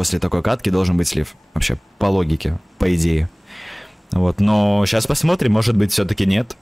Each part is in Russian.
после такой катки должен быть слив. Вообще, по логике, по идее. Вот, но сейчас посмотрим, может быть, все-таки нет.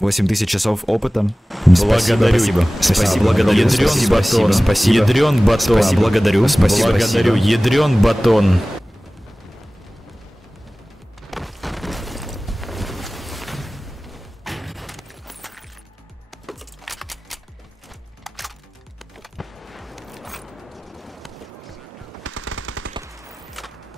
8 тысяч часов опыта. Благодарю. Спасибо. Спасибо. Благодарю. Ядрен Спасибо. батон. Спасибо. Ядрен батон. Спасибо. Благодарю. Спасибо. Благодарю. Ядрен батон.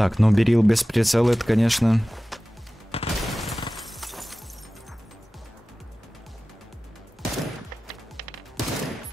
Так, ну берил без прицела, это, конечно...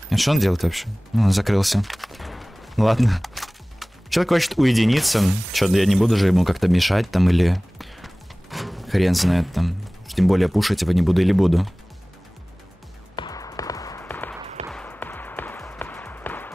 А что он делает вообще? Ну, он закрылся. Ладно. Человек хочет уединиться. Что-то я не буду же ему как-то мешать там или... Хрен знает там. Тем более пушить его не буду или буду.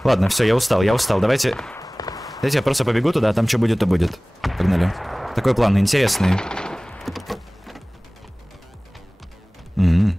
Ладно, все, я устал, я устал. Давайте... Давайте я просто побегу туда, а там что будет, то будет. Погнали. Такой план интересный. М.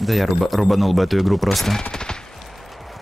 Да я руба- рубанул бы эту игру просто.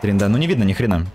Тринда, ну не видно ни хрена.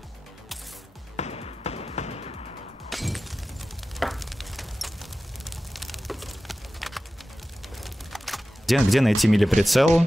Где, где найти мили-прицел?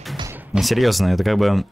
Ну, серьезно, это как бы...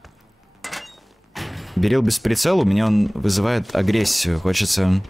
Берил без прицела, у меня он вызывает агрессию. Хочется...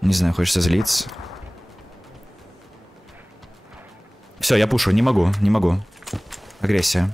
Не знаю, хочется злиться. Все, я пушу, не могу, не могу. Агрессия.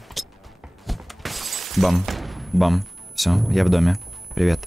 Бам. Бам. Все, я в доме. Привет.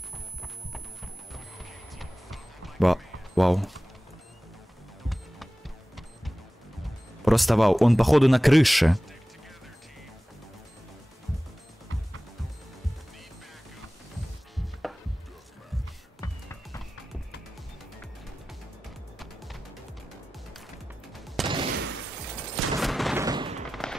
Ва вау. Просто вау. Он, походу, на крыше.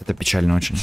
Это печально очень.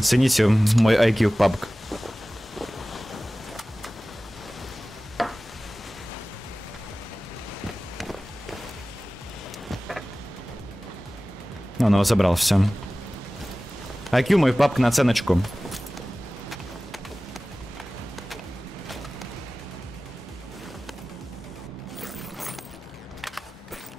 Оцените мой IQ PUBG. Он его забрал, все. IQ мой папк на оценочку.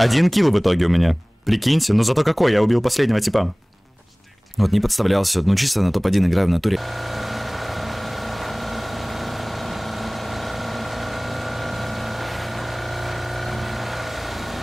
Один килл в итоге у меня. Прикиньте, но зато какой, я убил последнего типа. Вот не подставлялся, ну чисто на топ-1 играю в натуре.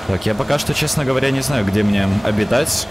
Так, я пока что, честно говоря, не знаю, где мне обитать.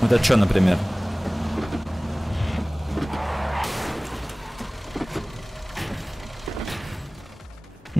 Вот это что, например?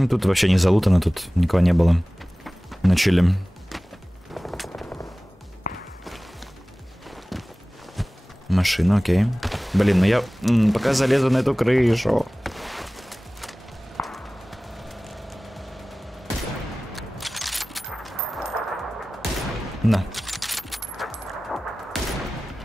Ну, тут вообще не залутано, тут никого не было. Начали. Машина, окей. Блин, ну я пока залезу на эту крышу. На.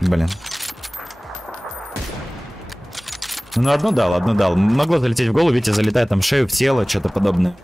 Блин. Ну, одну дал, одну дал. Могло залететь в голову, видите, залетает там в шею, в тело, что-то подобное.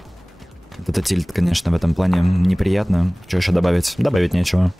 Вот это тильт, конечно, в этом плане неприятно. Что еще добавить? Добавить нечего.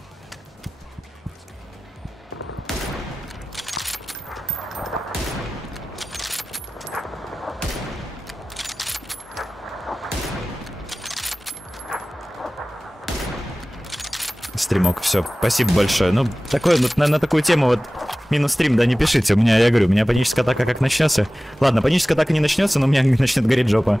Стримок, все, спасибо большое. Ну, такое, на, на такую тему вот Минус стрим, да, не пишите. У меня, я говорю, у меня паническая атака как начнется. Ладно, паническая атака не начнется, но у меня начнет гореть жопа.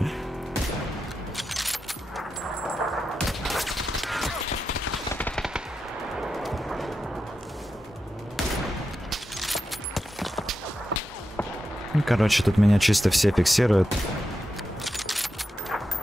Ну, Короче, тут меня чисто все фиксируют.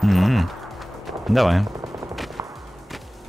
М-м. Давай.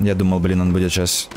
Я думал, блин, он будет сейчас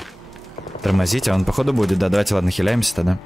тормозить, а он походу будет. Да, давайте, ладно, хиляемся тогда.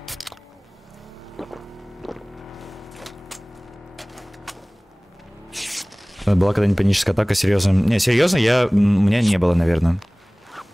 Была когда-нибудь паническая атака, серьезно. Не, серьезно, я... У меня не было, наверное.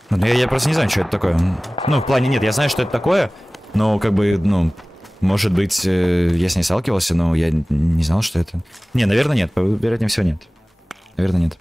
Ну, я, я просто не знаю, что это такое. Ну, в плане нет, я знаю, что это такое, но как бы, ну, может быть, э, я с ней сталкивался, но я не знал, что это. Не, наверное, нет, вероятнее всего нет. Наверное, нет.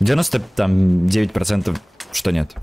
90 там 9% что нет.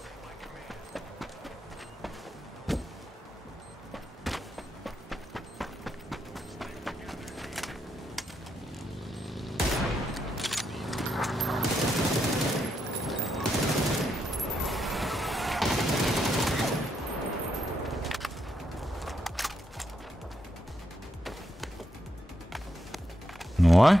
Ну, а?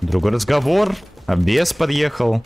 Другой разговор. А бес подъехал.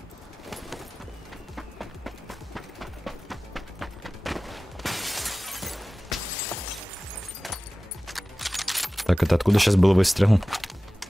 Так, это откуда сейчас был выстрел?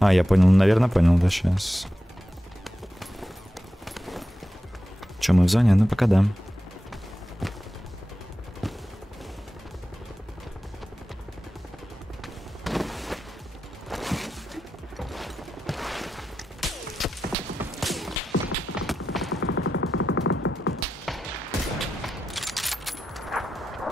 А, я понял, наверное, понял, да, сейчас. Че, мы в зоне? Ну, пока да.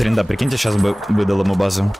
Тренда, прикиньте, сейчас бы выдал ему базу.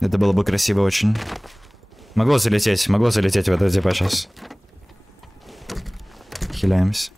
Это было бы красиво очень. Могло залететь, могло залететь в это типа сейчас. Хиляемся.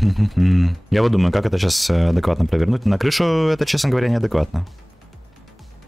Я вот думаю, как это сейчас адекватно провернуть. На крышу это, честно говоря, неадекватно.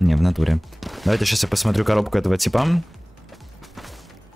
Не, в натуре. Давайте сейчас я посмотрю коробку этого типа.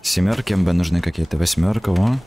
Семерки, МБ нужны какие-то. Восьмерка, во.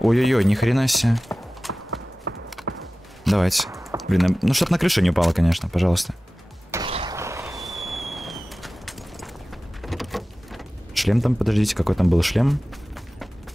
Ой-ой-ой, ни хрена себе. Давайте. Блин, а- ну чтоб на крышу не упало, конечно, пожалуйста. Шлем там, подождите, какой там был шлем?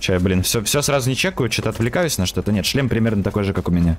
Че, блин, все, все сразу не чекаю, что-то отвлекаюсь на что-то. Нет, шлем примерно такой же, как у меня.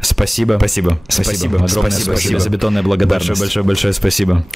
Спасибо. Спасибо. Спасибо. Огромное Спасибо. спасибо за бетонное благодарность. Большое, большое, большое спасибо.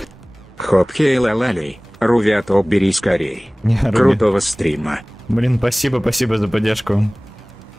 Хоп-хей лалалей, Рувиато бери скорей. Не, Руби. Крутого стрима. Блин, спасибо, спасибо за поддержку.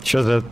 Че за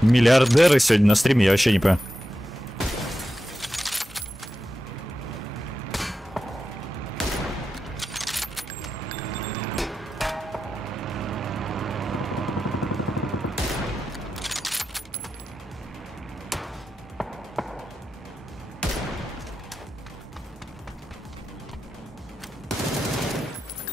миллиардеры сегодня на стриме, я вообще не понимаю.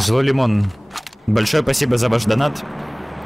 Злой лимон. Большое спасибо за ваш донат.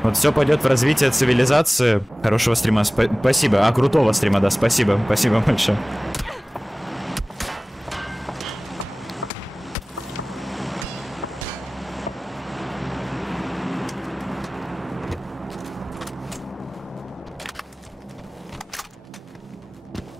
Вот все пойдет в развитие цивилизации. Хорошего стрима. спа- спасибо. А, крутого стрима, да, спасибо. Спасибо большое.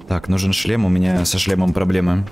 Так, нужен шлем. У меня со шлемом проблемы.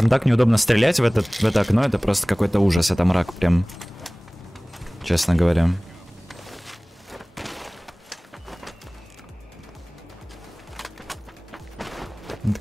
Там так неудобно стрелять в, этот, в это окно, это просто какой-то ужас, это мрак прям. Честно говоря.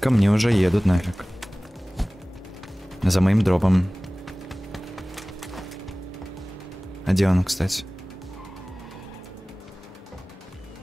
Ко мне уже едут нафиг. За моим дробом. А где он, кстати?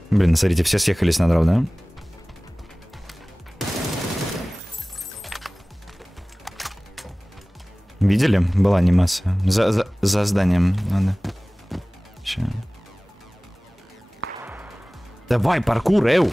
Блин, смотрите, все съехались на дроп, да? Видели? Была анимация. За, за, за зданием надо. Ща. Давай, паркур, эу!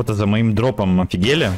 Охота за моим дропом, офигели?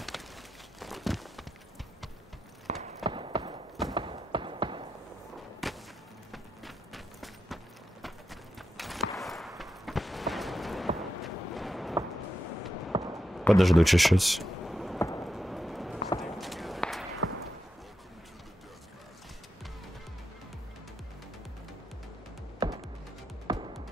Подожду чуть-чуть.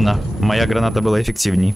На, моя граната была эффективней.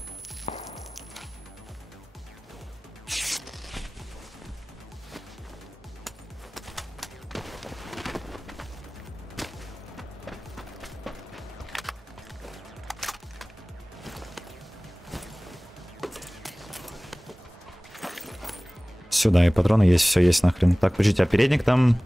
Сюда и патроны есть, все есть нахрен. Так, подождите, а передник там...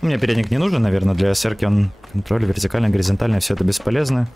Мне передник не нужен, наверное, для СРК он контроль вертикально, горизонтально, все это бесполезно.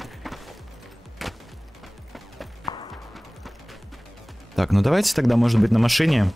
Так, ну давайте тогда, может быть, на машине.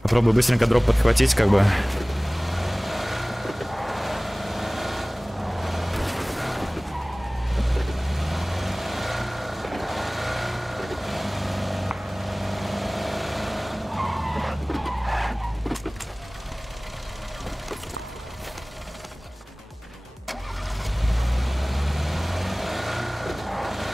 Попробую быстренько дроп подхватить, как бы.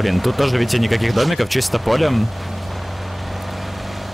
Блин, тут тоже ведь никаких домиков, чисто поле.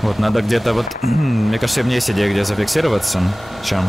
Вот, надо где-то вот... Мне кажется, меня есть идея, где зафиксироваться. Чем?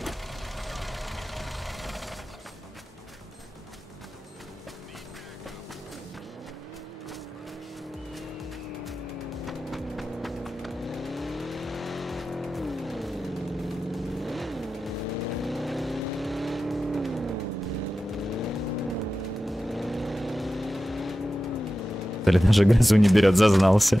Или даже газу не берет, зазнался.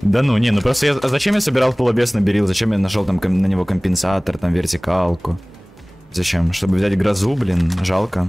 Да ну, не, ну просто я... А зачем я собирал полубесный берил? Зачем я нашел там на него компенсатор, там вертикалку? Зачем? Чтобы взять грозу, блин, жалко.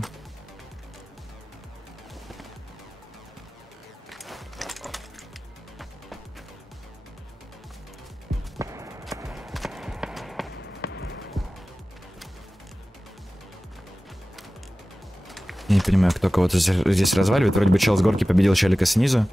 Не понимаю, кто кого-то здесь разваливает. Вроде бы чел с горки победил челика снизу.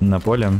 На поле.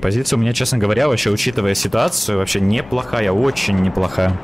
Позиция у меня, честно говоря, вообще, учитывая ситуацию, вообще неплохая, очень неплохая.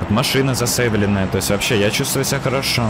Вот машина засейвленная, то есть вообще я чувствую себя хорошо.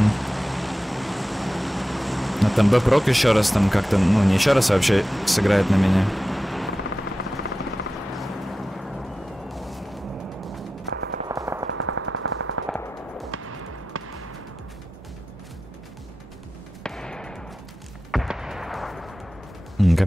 А там Б-прок еще раз там как-то, ну не еще раз, а вообще сыграет на меня.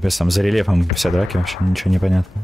Капец, там за рельефом все драки вообще ничего не понятно.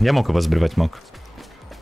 Я мог его сбривать, мог.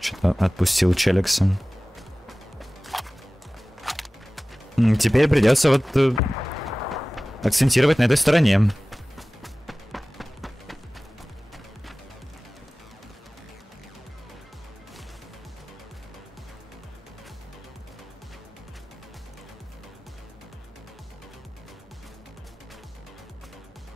Что-то отпустил Челикса. Теперь придется вот э, акцентировать на этой стороне.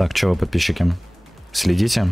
Так, что вы, подписчики? Следите.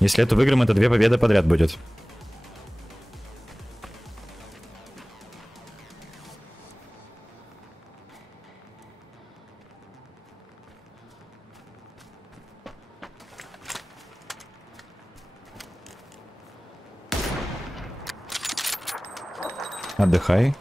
Если эту выиграем, это две победы подряд будет. Отдыхай.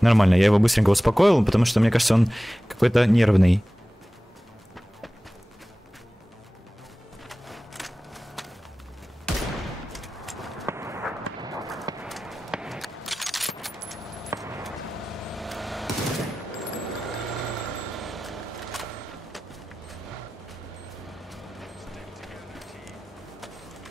Нормально, я его быстренько успокоил, потому что мне кажется, он какой-то нервный.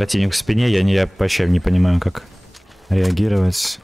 Противник в спине, я, не, я вообще не понимаю, как реагировать.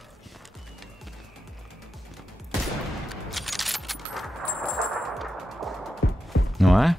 Ну а?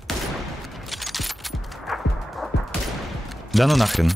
Да ну нахрен.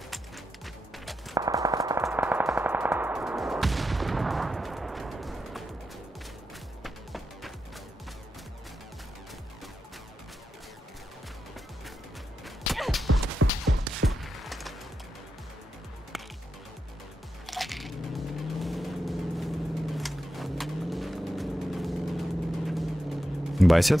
Басит?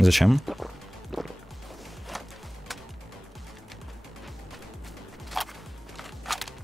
Зачем?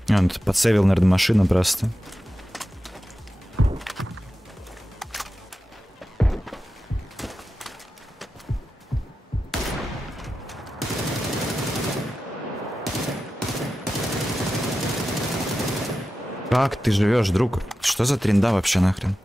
А, Он тут подсейвил, наверное, машину просто. Как ты живешь, друг? Что за тренда вообще нахрен?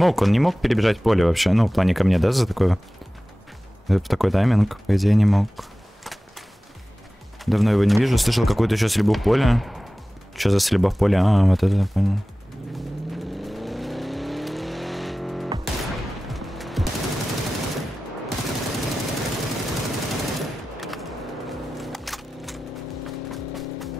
Мог, он не мог перебежать поле вообще. Ну, в плане ко мне, да, за такое... В такой тайминг, по идее, не мог. Давно его не вижу. Слышал какую-то еще слебу в поле. Что за слеба в поле? А, вот это понял.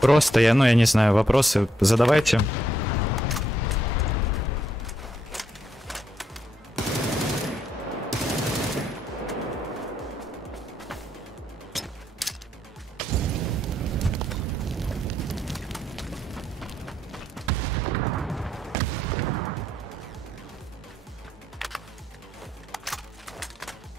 Просто я, ну, я не знаю, вопросы задавайте.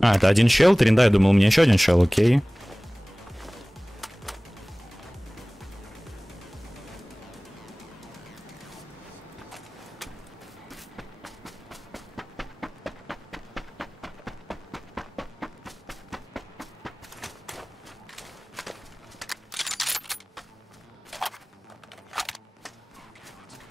А, это один чел, тринда, я думал, у меня еще один чел, окей.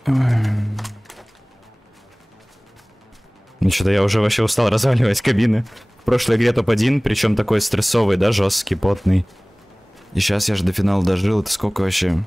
Ну что-то я уже вообще устал разваливать кабины. В прошлой игре топ-1, причем такой стрессовый, да, жесткий, потный. И сейчас я же до финала дожил, это сколько вообще?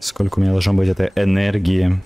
Сколько у меня должно быть этой энергии,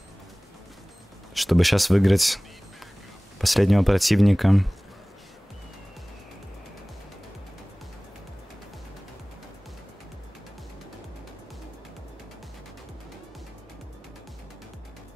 чтобы сейчас выиграть последнего противника.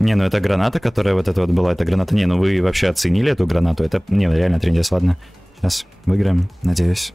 Не, ну это граната, которая вот эта вот была, это граната. Не, ну вы вообще оценили эту гранату? Это, не, реально трендец, ладно. Сейчас выиграем, надеюсь.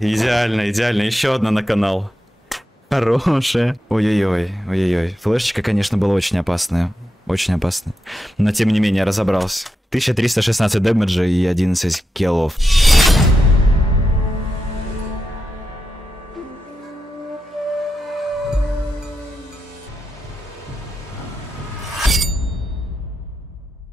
Идеально, идеально. Еще одна на канал. Хорошая. Ой-ой-ой, ой-ой-ой. Флешечка, конечно, была очень опасная. Очень опасная. Но, тем не менее, разобрался. 1316 дэмэджа и 11 киллов.